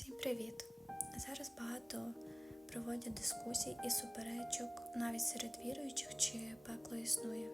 Всім привіт! Зараз багато проводять дискусій і суперечок навіть серед віруючих, чи пекло існує.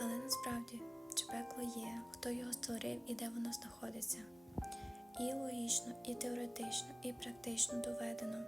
Але насправді, чи пекло є, хто його створив і де воно знаходиться. І логічно, і теоретично, і практично доведено.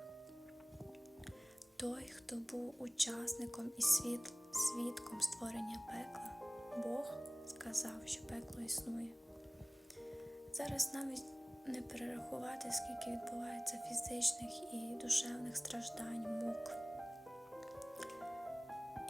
Той, хто був учасником і світ, свідком створення пекла, Бог сказав, що пекло існує. Зараз навіть не перерахувати, скільки відбувається фізичних і душевних страждань, мук.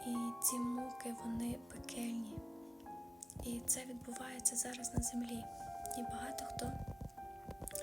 І ці муки вони пекельні. І це відбувається зараз на землі. І багато хто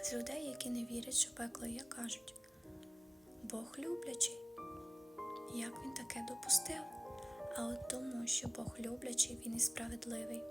з людей, які не вірять, що пекло є, кажуть, Бог люблячий. Як він таке допустив? А от тому, що Бог люблячий, він і справедливий.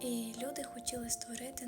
І люди хотіли створити